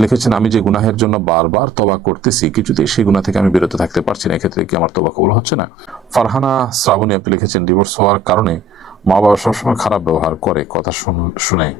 লিখেছেন, আমি যে গুনাহের জন্য বারবার তবা করতেছি, কিছুতেই সেই গুণা থেকে আমি বিরত থাকতে পারছি না। এক্ষেত্রে কি আমার তবা কবল হচ্ছে না? ফারহানা শ্রাবণী আপনি লিখেছেন, ডিভোর্স হওয়ার কারণে মা বাবা সবসময় খারাপ ব্যবহার করে। কথা শুন- শুনে,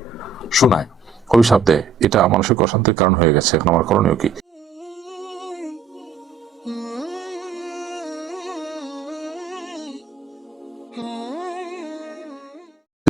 শোনায়। অভিশাপ দেয়। এটা মানসিক অশান্তির কারণ হয়ে গেছে। এখন আমার করণীয় কি?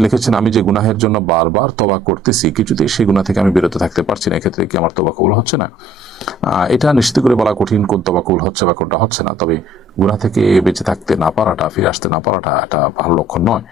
লিখেছেন, আমি যে গুনাহের জন্য বারবার তবা করতেছি কিছুতেই সেই গুণা থেকে আমি বিরত থাকতে পারছি না, এক্ষেত্রে কি আমার তবা কবুল হচ্ছে না? এটা নিশ্চিত করে বলা কঠিন কোন তবা কবুল হচ্ছে বা কোনটা হচ্ছে না, তবে গুণা থেকে বেঁচে থাকতে না পারাটা, ফিরে আসতে না পারাটা এটা ভালো লক্ষণ নয়।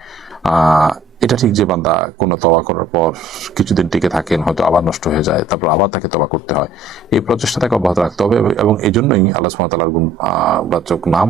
এটা ঠিক যে বান্দা কোনো তবা করার পর কিছুদিন টিকে থাকেন, হয়তো আবার নষ্ট হয়ে যায়, তারপর আবার তাকে তবা করতে হয়, এই প্রচেষ্টা তাকে অব্যাহত রাখতে হবে এবং এই জন্যই আল্লাহ সুমতালার গুণ বাচক নাম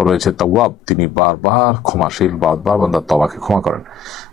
রয়েছে তওয়াব, তিনি বারবার ক্ষমাশীল, বারবার তবাকে ক্ষমা করেন।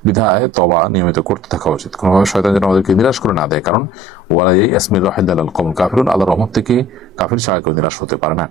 বিধায় তবা নিয়মিত করতে থাকা উচিত। কোনোভাবে শয়তান যেন আমাদেরকে নিরাশ করে না দেয়, কারণ ওয়ালাই ইয়াসমির রাহিদ আল কমল কাফিরুন আল্লাহ রহমত থেকে কাফির ছাড়া কেউ নিরাশ হতে পারে না।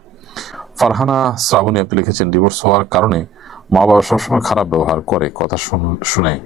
ফারহানা শ্রাবণী আপনি লিখেছেন, ডিভোর্স হওয়ার কারণে মা বাবা সবসময় খারাপ ব্যবহার করে কথা শুন- শুনে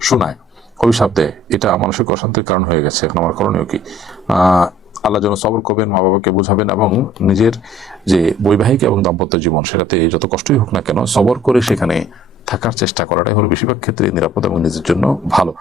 শোনায়। অভিশাপ দেয়। এটা মানসিক অশান্তির কারণ হয়ে গেছে। এখন আমার করণীয় কি? আল্লাহ যেন সবর করবেন মা বাবাকে বোঝাবেন এবং নিজের যে বৈবাহিক এবং দাম্পত্য জীবন সেটাতে যত কষ্টই হোক না কেন সবর করে সেখানে থাকার চেষ্টা করাটাই হলো বেশিরভাগ ক্ষেত্রে নিরাপদ এবং নিজের জন্য ভালো।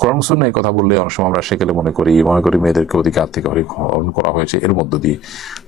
কোরআন এই কথা বললে অনেক সময় আমরা সেকেলে মনে করি মনে করি মেয়েদেরকে অধিকার থেকে হরণ করা হয়েছে এর মধ্য দিয়ে।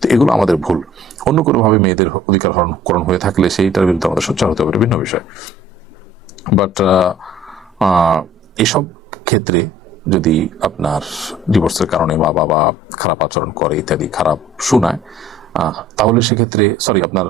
তো এগুলো আমাদের ভুল। অন্য কোনোভাবে মেয়েদের অধিকার হরণ করণ হয়ে থাকলে সেইটার বিরুদ্ধে আমাদের সোচ্চার হতে হবে এটা ভিন্ন বিষয়। বাট এসব ক্ষেত্রে যদি আপনার ডিভোর্সের কারণে মা বাবা খারাপ আচরণ করে ইত্যাদি, খারাপ শোনায় তাহলে সেক্ষেত্রে সরি আপনার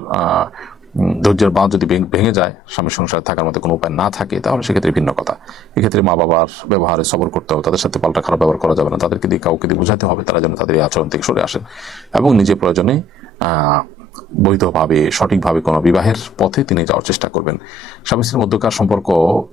ধৈর্যের বাঁধ যদি ভেঙে- যায় স্বামী সংসারে থাকার মতো কোনো উপায় না থাকে, তাহলে সেক্ষেত্রে ভিন্ন কথা। এক্ষেত্রে মা বাবার ব্যবহারে সবর করতে হবে, তাদের সাথে পাল্টা খারাপ ব্যবহার করা যাবে না, তাদেরকে দিয়ে কাউকে দিয়ে বোঝাতে হবে, তারা যেন তাদের এই আচরণ থেকে সরে আসেন এবং নিজে প্রয়োজনে বৈধভাবে, সঠিকভাবে কোনো বিবাহের পথে তিনি যাওয়ার চেষ্টা করবেন। স্বামী স্ত্রীর মধ্যকার সম্পর্ক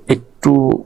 একটু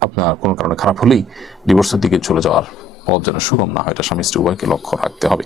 আপনার কোনো কারণে খারাপ হলেই ডিভোর্সের দিকে চলে যাওয়ার পথ যেন সুগম না হয় স্বামী স্ত্রী উভয়কে লক্ষ্য রাখতে হবে।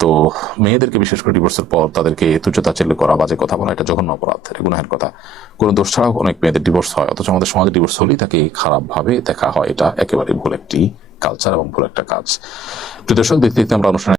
তো মেয়েদেরকে বিশেষ করে ডিভোর্সের পর তাদেরকে তুচ্ছতাচ্ছিল্য করা, বাজে কথা বলা, এটা জঘন্য অপরাধ, এটা গুনাহের কথা। কোনো দোষ ছাড়াও অনেক মেয়েদের ডিভোর্স হয়, অথচ আমাদের সমাজে ডিভোর্স হলেই তাকে খারাপভাবে দেখা হয়। এটা একেবারে ভুল একটি কালচার এবং ভুল একটা কাজ। প্রিয় দর্শক, দেখতে দেখতে আমরা অনুষ্ঠানে